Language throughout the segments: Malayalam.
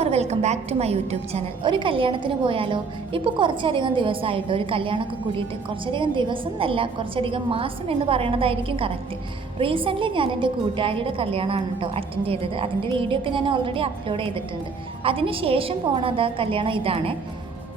Or welcome back to my YouTube channel. ഒരു കല്യാണത്തിന് പോയാലോ? ഇപ്പോൾ കുറച്ചധികം ദിവസമായിട്ട് ഒരു കല്യാണമൊക്കെ കൂടിയിട്ട് കുറച്ചധികം ദിവസം എന്നല്ല കുറച്ചധികം മാസം എന്ന് പറയണതായിരിക്കും കറക്റ്റ് റീസെന്റ്ലി ഞാൻ എന്റെ കൂട്ടുകാരിയുടെ കല്യാണമാണ് കേട്ടോ അറ്റൻഡ് ചെയ്തത്. അതിന്റെ വീഡിയോ ഒക്കെ ഞാൻ ഓൾറെഡി അപ്ലോഡ് ചെയ്തിട്ടുണ്ട്. അതിന് ശേഷം പോണത് കല്യാണം ഇതാണ്.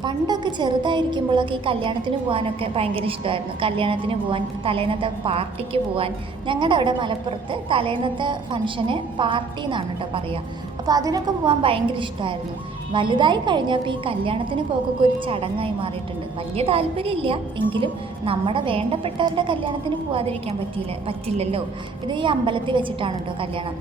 പണ്ടൊക്കെ ചെറുതായിരിക്കുമ്പോഴൊക്കെ ഈ കല്യാണത്തിന് പോകാനൊക്കെ ഭയങ്കര ഇഷ്ടമായിരുന്നു. കല്യാണത്തിന് പോകാൻ തലേന്നത്തെ പാർട്ടിക്ക് പോകാൻ. ഞങ്ങളുടെ അവിടെ മലപ്പുറത്ത് തലേന്നത്തെ ഫംഗ്ഷന് പാർട്ടി എന്നാണ് കേട്ടോ പറയുക അപ്പോൾ അതിനൊക്കെ പോകാൻ ഭയങ്കര ഇഷ്ടമായിരുന്നു. വലുതായി കഴിഞ്ഞപ്പോൾ ഈ കല്യാണത്തിന് പോക്കൊക്കെ ഒരു ചടങ്ങായി മാറിയിട്ടുണ്ട്. വലിയ താല്പര്യമില്ല. എങ്കിലും നമ്മുടെ വേണ്ടപ്പെട്ടവരുടെ കല്യാണത്തിന് പോവാതിരിക്കാൻ പറ്റിയില്ല പറ്റില്ലല്ലോ. ഇത് ഈ അമ്പലത്തിൽ വെച്ചിട്ടാണ് കേട്ടോ കല്യാണം?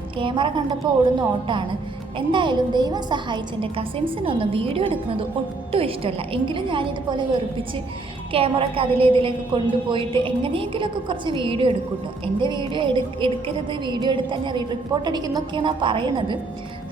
ക്യാമറ കണ്ടപ്പോൾ ഓടുന്ന ഓട്ടാണ്. എന്തായാലും ദൈവം സഹായിച്ച് എന്റെ കസിൻസിനൊന്നും വീഡിയോ എടുക്കുന്നത് ഒട്ടും ഇഷ്ടമല്ല. എങ്കിലും ഞാനിതുപോലെ വെറുപ്പിച്ച് ക്യാമറ ഒക്കെ അതിലെ ഇതിലേക്ക് കൊണ്ടുപോയിട്ട് എങ്ങനെയെങ്കിലുമൊക്കെ കുറച്ച് വീഡിയോ എടുക്കും കേട്ടോ എന്റെ വീഡിയോ എടു എടുക്കരുത്. വീഡിയോ എടുത്താൽ ഞാൻ റിപ്പോർട്ട് അടിക്കുന്നൊക്കെയാണ് പറയുന്നത്.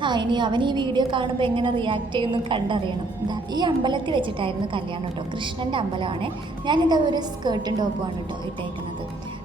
ആ ഇനി അവൻ ഈ വീഡിയോ കാണുമ്പോൾ എങ്ങനെ റിയാക്ട് ചെയ്യുന്നു കണ്ടറിയണം. ഇതാ ഈ അമ്പലത്തിൽ വെച്ചിട്ടായിരുന്നു കല്യാണം കേട്ടോ. കൃഷ്ണന്റെ അമ്പലമാണ്. ഞാനിതാ ഒരു സ്കേർട്ടും ടോപ്പുമാണ് കേട്ടോ ഇട്ടേക്കുന്നത്.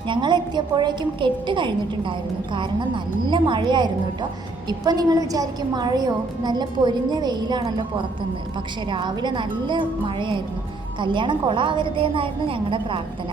ഞങ്ങൾ എത്തിയപ്പോഴേക്കും കെട്ട് കഴിഞ്ഞിട്ടുണ്ടായിരുന്നു. കാരണം നല്ല മഴയായിരുന്നു കേട്ടോ. ഇപ്പം നിങ്ങൾ വിചാരിക്കും മഴയോ? നല്ല പൊരിഞ്ഞ വെയിലാണല്ലോ പുറത്തുനിന്ന്. പക്ഷേ രാവിലെ നല്ല മഴയായിരുന്നു. കല്യാണം കൊളാവരുതേ എന്നായിരുന്നു ഞങ്ങളുടെ പ്രാർത്ഥന.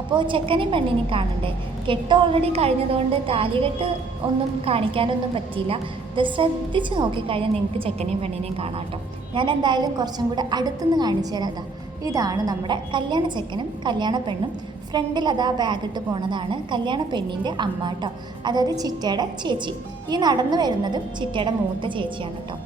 അപ്പോൾ ചെക്കനെയും പെണ്ണിനെയും കാണണ്ടേ? കെട്ട് ഓൾറെഡി കഴിഞ്ഞതുകൊണ്ട് താലികെട്ട് ഒന്നും കാണിക്കാനൊന്നും പറ്റിയില്ല. ഇത് ശ്രദ്ധിച്ച് നോക്കിക്കഴിഞ്ഞാൽ നിങ്ങൾക്ക് ചെക്കനെയും പെണ്ണിനെയും കാണാം കേട്ടോ ഞാൻ എന്തായാലും കുറച്ചും കൂടെ അടുത്തുനിന്ന് കാണിച്ചു തരാം അതാ ഇതാണ് നമ്മുടെ കല്യാണ ചെക്കനും കല്യാണ പെണ്ണും. ഫ്രണ്ടിൽ അതാ ബാഗ് ഇട്ട് പോണതാണ് കല്യാണ പെണ്ണിന്റെ അമ്മ കേട്ടോ അതായത് ചിറ്റയുടെ ചേച്ചി. ഈ നടന്നു വരുന്നതും ചിറ്റയുടെ മൂത്ത ചേച്ചിയാണ് കേട്ടോ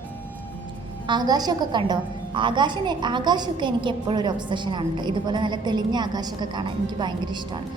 ആകാശമൊക്കെ കണ്ടോ? ആകാശം ആകാശമൊക്കെ എനിക്ക് എപ്പോഴും ഒരു ഒബ്സഷനാണ് കേട്ടോ ഇതുപോലെ നല്ല തെളിഞ്ഞ ആകാശമൊക്കെ കാണാൻ എനിക്ക് ഭയങ്കര ഇഷ്ടമാണ്.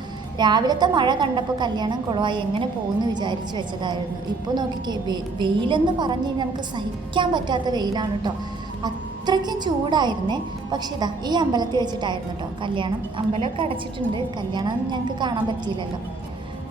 രാവിലത്തെ മഴ കണ്ടപ്പോൾ കല്യാണം കുളമായി എങ്ങനെ പോകുമെന്ന് വിചാരിച്ച് വെച്ചതായിരുന്നു. ഇപ്പോൾ നോക്കിക്കേ വെയിലെന്ന് പറഞ്ഞു കഴിഞ്ഞാൽ നമുക്ക് സഹിക്കാൻ പറ്റാത്ത വെയിലാണ് കേട്ടോ അത്രയ്ക്കും ചൂടായിരുന്നേ. പക്ഷേ ഇതാ ഈ അമ്പലത്തിൽ വെച്ചിട്ടായിരുന്നു കേട്ടോ കല്യാണം അമ്പലമൊക്കെ അടച്ചിട്ടുണ്ട്. കല്യാണം ഞങ്ങൾക്ക് കാണാൻ പറ്റിയില്ലല്ലോ.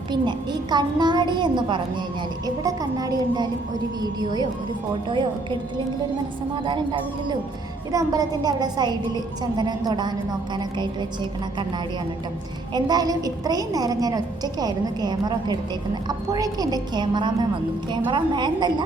പിന്നെ ഈ കണ്ണാടി എന്ന് പറഞ്ഞു കഴിഞ്ഞാൽ എവിടെ കണ്ണാടി ഉണ്ടായാലും ഒരു വീഡിയോയോ ഒരു ഫോട്ടോയോ ഒക്കെ എടുത്തില്ലെങ്കിൽ ഒരു മനസ്സമാധാനം ഉണ്ടാവില്ലല്ലോ. ഇത് അമ്പലത്തിന്റെ അവിടെ സൈഡിൽ ചന്ദനം തൊടാനും നോക്കാനൊക്കെ ആയിട്ട് വെച്ചേക്കുന്ന കണ്ണാടിയാണ് കേട്ടോ. എന്തായാലും ഇത്രയും നേരം ഞാൻ ഒറ്റയ്ക്കായിരുന്നു ക്യാമറ ഒക്കെ എടുത്തേക്കുന്നത്. അപ്പോഴേക്കും എന്റെ ക്യാമറാമാൻ വന്നു. ക്യാമറാമാൻ എന്നല്ല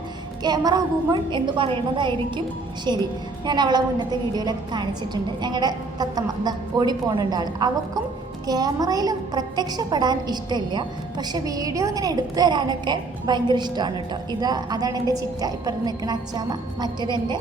ക്യാമറ വുമൺ എന്ന് പറയുന്നതായിരിക്കും. ശരി ഞാൻ അവളെ മുന്നത്തെ വീഡിയോയിലൊക്കെ കാണിച്ചിട്ടുണ്ട്. ഞങ്ങളുടെ തത്തമ്മ ദാ ഓടിപ്പോണുണ്ട് ആൾ അവക്കും ക്യാമറയിലും പ്രത്യക്ഷപ്പെടാൻ ഇഷ്ടമില്ല. പക്ഷെ വീഡിയോ ഇങ്ങനെ എടുത്തു തരാനൊക്കെ ഭയങ്കര ഇഷ്ടമാണ് കേട്ടോ. ഇത് അതാണ് എന്റെ ചിറ്റ. ഇപ്പുറത്ത് നിൽക്കുന്ന അച്ചാമ്മ മറ്റേത് എന്റെ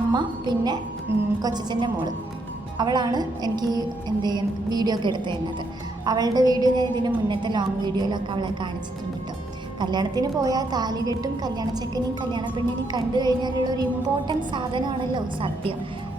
അമ്മ പിന്നെ കൊച്ചച്ഛന്റെ മോൾ. അവളാണ് എനിക്ക് എന്ത് ചെയ്യാൻ വീഡിയോ ഒക്കെ എടുത്തു തരുന്നത്. അവളുടെ വീഡിയോ ഞാൻ ഇതിന് മുന്നത്തെ ലോങ് വീഡിയോയിലൊക്കെ അവളെ കാണിച്ചിട്ടുണ്ട് കേട്ടോ. കല്യാണത്തിന് പോയാൽ താലികെട്ടും കല്യാണ ചെക്കനെയും കല്യാണ പെണ്ണിനെയും കണ്ടു കഴിഞ്ഞാലുള്ള ഒരു ഇമ്പോർട്ടന്റ് സാധനമാണല്ലോ സദ്യ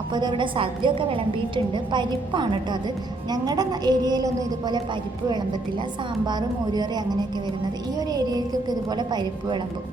അപ്പോൾ ഇതവിടെ സദ്യയൊക്കെ വിളമ്പിയിട്ടുണ്ട്. പരിപ്പാണ് കേട്ടോ അത്. ഞങ്ങളുടെ ഏരിയയിലൊന്നും ഇതുപോലെ പരിപ്പ് വിളമ്പത്തില്ല. സാമ്പാറും മോരുകറി അങ്ങനെയൊക്കെ വരുന്നത്. ഈ ഒരു ഏരിയയിലേക്കൊക്കെ ഇതുപോലെ പരിപ്പ് വിളമ്പും.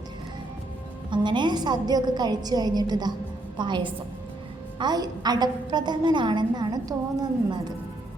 അങ്ങനെ സദ്യയൊക്കെ കഴിച്ചു കഴിഞ്ഞിട്ട് ഇതാ പായസം. ആ അടപ്രഥമനാണെന്നാണ് തോന്നുന്നത്.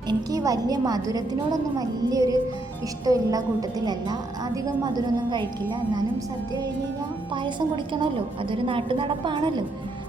എനിക്ക് വലിയ മധുരത്തിനോടൊന്നും വലിയൊരു ഇഷ്ടമില്ല കൂട്ടത്തിലല്ല. അധികം മധുരമൊന്നും കഴിക്കില്ല. എന്നാലും സദ്യ കഴിഞ്ഞ് കഴിഞ്ഞാൽ പായസം കുടിക്കണമല്ലോ അതൊരു നാട്ടു നടപ്പാണല്ലോ.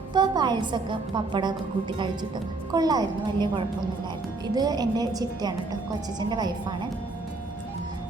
അപ്പോൾ പായസമൊക്കെ പപ്പടമൊക്കെ കൂട്ടി കഴിച്ചിട്ട് കൊള്ളായിരുന്നു. വലിയ കുഴപ്പമൊന്നുമില്ലായിരുന്നു. ഇത് എന്റെ ചിറ്റയാണ് കേട്ടോ കൊച്ചച്ഛന്റെ വൈഫാണ്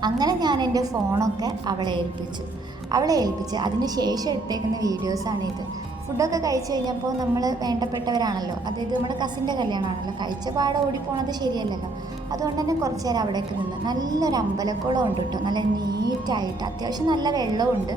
അങ്ങനെ ഞാൻ എന്റെ ഫോണൊക്കെ അവളെ ഏൽപ്പിച്ചു. അവളെ ഏൽപ്പിച്ച് അതിന് ശേഷം എടുത്തേക്കുന്ന വീഡിയോസാണ് ഇത്. ഫുഡൊക്കെ കഴിച്ചു കഴിഞ്ഞപ്പോൾ നമ്മൾ വേണ്ടപ്പെട്ടവരാണല്ലോ. അതായത് നമ്മുടെ കസിന്റെ കല്യാണമാണല്ലോ. കഴിച്ച പാടെ ഓടിപ്പോണത് ശരിയല്ലല്ലോ. അതുകൊണ്ട് തന്നെ കുറച്ച് നേരം അവിടേക്ക് നിന്ന് നല്ലൊരു അമ്പലക്കുളം ഉണ്ട് കേട്ടോ നല്ല നീറ്റായിട്ട് അത്യാവശ്യം നല്ല വെള്ളമുണ്ട്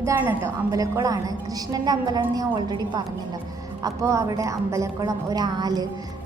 ഇതാണ് കേട്ടോ അമ്പലക്കുളമാണ് കൃഷ്ണന്റെ അമ്പലമാണെന്ന് ഞാൻ ഓൾറെഡി പറഞ്ഞല്ലോ. അപ്പോൾ അവിടെ അമ്പലക്കുളം ഒരാൽ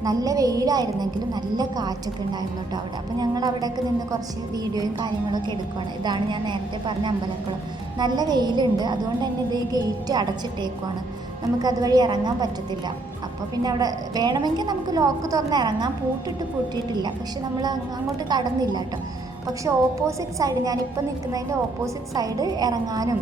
നല്ല വെയിലായിരുന്നെങ്കിലും നല്ല കാറ്റൊക്കെ ഉണ്ടായിരുന്നു കേട്ടോ അവിടെ. അപ്പോൾ ഞങ്ങൾ അവിടെയൊക്കെ നിന്ന് കുറച്ച് വീഡിയോയും കാര്യങ്ങളൊക്കെ എടുക്കുകയാണ് ഇതാണ് ഞാൻ നേരത്തെ പറഞ്ഞ അമ്പലക്കുളം. നല്ല വെയിലുണ്ട് അതുകൊണ്ട് തന്നെ ഇത് ഈ ഗേറ്റ് അടച്ചിട്ടേക്കുവാണ്. നമുക്ക് അതുവഴി ഇറങ്ങാൻ പറ്റത്തില്ല. അപ്പോൾ പിന്നെ അവിടെ വേണമെങ്കിൽ നമുക്ക് ലോക്ക് തുറന്ന് ഇറങ്ങാൻ പൂട്ടിട്ട് പൂട്ടിയിട്ടില്ല. പക്ഷെ നമ്മൾ അങ്ങോട്ട് കടന്നില്ല കേട്ടോ പക്ഷെ ഓപ്പോസിറ്റ് സൈഡ് ഞാനിപ്പോൾ നിൽക്കുന്നതിന്റെ ഓപ്പോസിറ്റ് സൈഡ് ഇറങ്ങാനും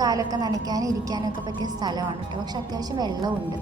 കാലൊക്കെ നനയ്ക്കാനും ഇരിക്കാനും ഒക്കെ പറ്റിയ സ്ഥലമാണ് കേട്ടോ. പക്ഷെ അത്യാവശ്യം വെള്ളമുണ്ട്.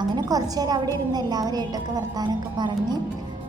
അങ്ങനെ കുറച്ച് നേരം അവിടെ ഇരുന്ന് എല്ലാവരുമായിട്ടൊക്കെ വർത്താനൊക്കെ പറഞ്ഞ്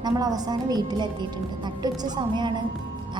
നമ്മൾ അവസാനം വീട്ടിലെത്തിയിട്ടുണ്ട്. നട്ടുച്ച സമയമാണ്.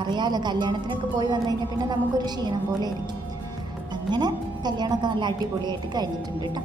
അറിയാമല്ലോ കല്യാണത്തിനൊക്കെ പോയി വന്നു കഴിഞ്ഞാൽ പിന്നെ നമുക്കൊരു ക്ഷീണം പോലെ ആയിരിക്കും. അങ്ങനെ കല്യാണമൊക്കെ നല്ല അടിപൊളിയായിട്ട് കഴിഞ്ഞിട്ടുണ്ട് കേട്ടോ.